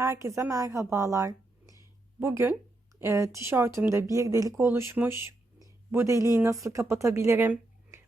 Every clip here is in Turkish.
Herkese merhabalar. Bugün e, tişörtümde bir delik oluşmuş. Bu deliği nasıl kapatabilirim?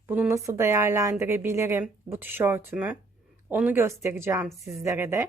Bunu nasıl değerlendirebilirim bu tişörtümü? Onu göstereceğim sizlere de.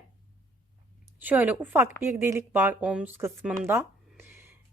Şöyle ufak bir delik var omuz kısmında.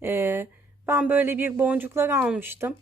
E, ben böyle bir boncuklar almıştım.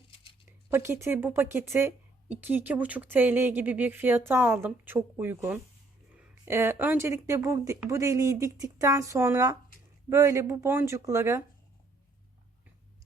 Paketi bu paketi 2-2,5 TL gibi bir fiyata aldım. Çok uygun. Ee, öncelikle bu, bu deliği diktikten sonra böyle bu boncukları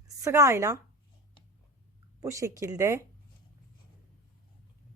sırayla bu şekilde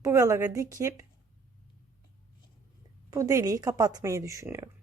buralara dikip bu deliği kapatmayı düşünüyorum.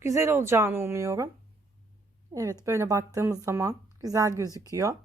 Güzel olacağını umuyorum. Evet böyle baktığımız zaman güzel gözüküyor.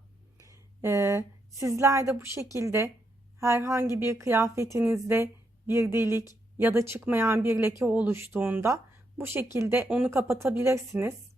Ee, sizler de bu şekilde herhangi bir kıyafetinizde bir delik ya da çıkmayan bir leke oluştuğunda bu şekilde onu kapatabilirsiniz.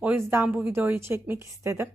O yüzden bu videoyu çekmek istedim.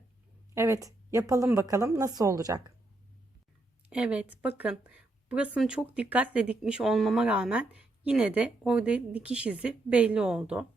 Evet yapalım bakalım nasıl olacak. Evet bakın burasını çok dikkatle dikmiş olmama rağmen yine de orada dikiş izi belli oldu.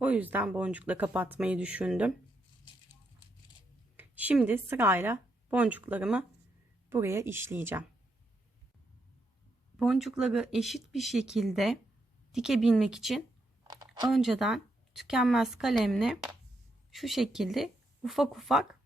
O yüzden boncukla kapatmayı düşündüm. Şimdi sırayla boncuklarımı buraya işleyeceğim. Boncukları eşit bir şekilde dikebilmek için önceden tükenmez kalemle şu şekilde ufak ufak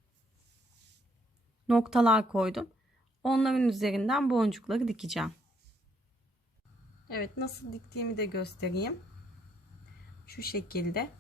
noktalar koydum. Onların üzerinden boncukları dikeceğim. Evet nasıl diktiğimi de göstereyim. Şu şekilde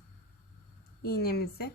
iğnemizi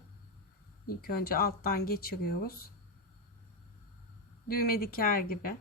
ilk önce alttan geçiriyoruz. Düğme diker gibi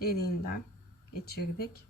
deliğinden geçirdik.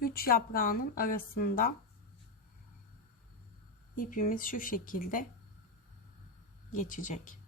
Üç yaprağının arasında ipimiz şu şekilde geçecek.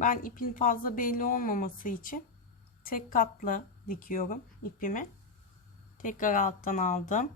Ben ipin fazla belli olmaması için tek katlı dikiyorum ipimi. Tekrar alttan aldım.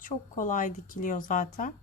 Çok kolay dikiliyor zaten.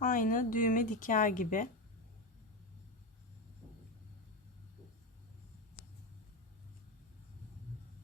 Aynı düğme diker gibi.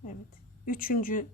Evet. Üçüncü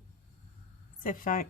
sefer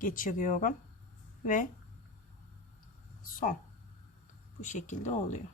geçiriyorum. Ve son. Bu şekilde oluyor.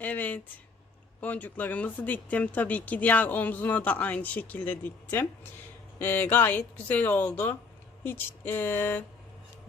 Evet. Boncuklarımızı diktim. Tabii ki diğer omzuna da aynı şekilde diktim. Ee, gayet güzel oldu. Hiç e,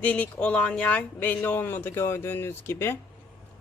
delik olan yer belli olmadı gördüğünüz gibi.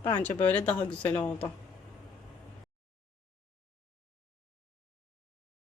Bence böyle daha güzel oldu.